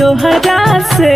तोहरा से।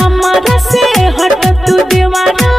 हमारा से हट तू दीवाना।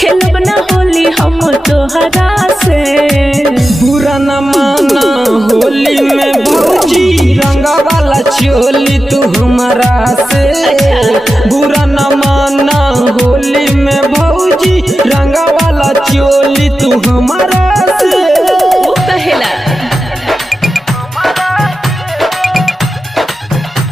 खेलब ना होली हम तोहरा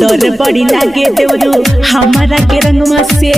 डर बड़ी लागे देवरू। हमारा के रंगवा से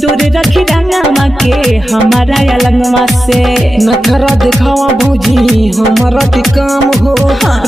दूर रखी रंगवा के हमारा या लंगवा से नखरा दिखावा भौजी हमारा के काम हो।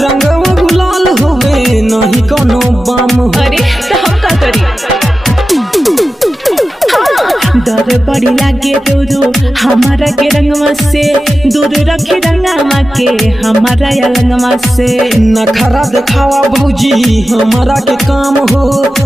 रंगवा गुलाल होवे नहीं कोनो डर बड़ी लागे देवरू हमारा के रंगवा से। दूर रखी रंगवा के हमारा या लंगवा से। नखरा दिखावा भौजी हमारा के काम हो।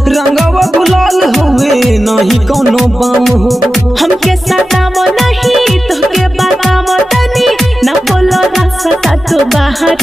रंगवा गुलाल होवे नहीं कोनो बाम हो। हमके सतावो नहीं तोके बतावो तनी। ना बोलो ना सता तो बाहर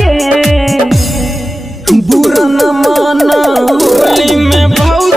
के। बुरा न माना होली में भौजी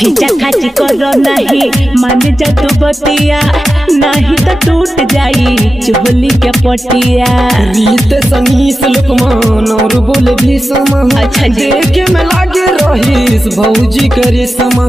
खींचा खाची करो नहीं। मान जा तू बतिया नहीं तो टूट जाई चोली के पटिया। रीत सनीस लुकमान और बोले भी समा। अच्छा देख देखे में लागे रहीस भौजी करे समा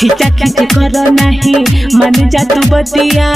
खींचा खींच करो नहीं मान जा तू बतिया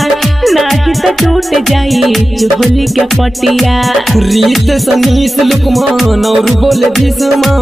नहीं तो टूट जाई चोली के पटिया रीत सनीस लुकमान और बोले भी समा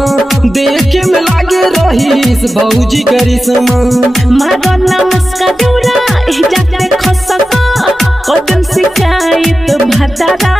देखे में लागे रहीस भौजी करे समा मारो नमस्कार दूरा जाते खसका कदम शिकायत भतरा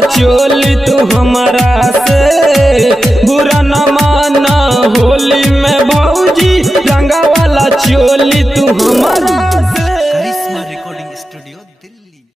चोली तू हमारा से बुरा न माना होली